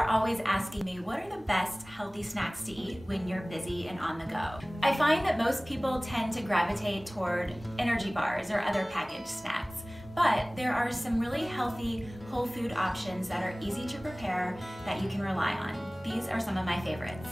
are always asking me what are the best healthy snacks to eat when you're busy and on the go. I find that most people tend to gravitate toward energy bars or other packaged snacks, but there are some really healthy whole food options that are easy to prepare that you can rely on. These are some of my favorites.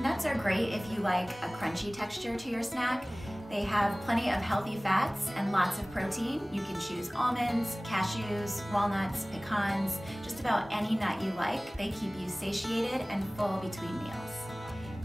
Nuts are great if you like a crunchy texture to your snack. They have plenty of healthy fats and lots of protein. You can choose almonds, cashews, walnuts, pecans, just about any nut you like. They keep you satiated and full between meals.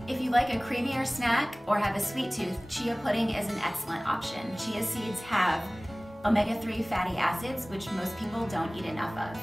If you like a creamier snack or have a sweet tooth, chia pudding is an excellent option. Chia seeds have omega-3 fatty acids, which most people don't eat enough of.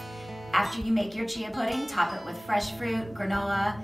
After you make your chia pudding, top it with fresh fruit, granola,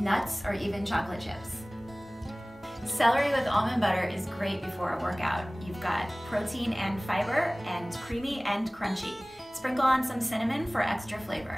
nuts, or even chocolate chips. Celery with almond butter is great before a workout. You've got protein and fiber and creamy and crunchy. Sprinkle on some cinnamon for extra flavor.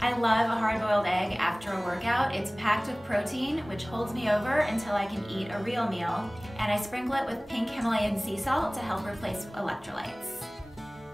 I love a hard-boiled egg after a workout. It's packed with protein, which holds me over until I can eat a real meal, and I sprinkle it with pink Himalayan sea salt to help replace electrolytes.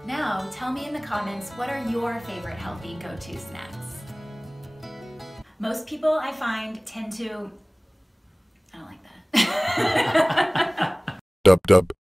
Now, tell me in the comments, what are your favorite healthy go-to snacks? Most people I find tend to I don't like that. dub dub.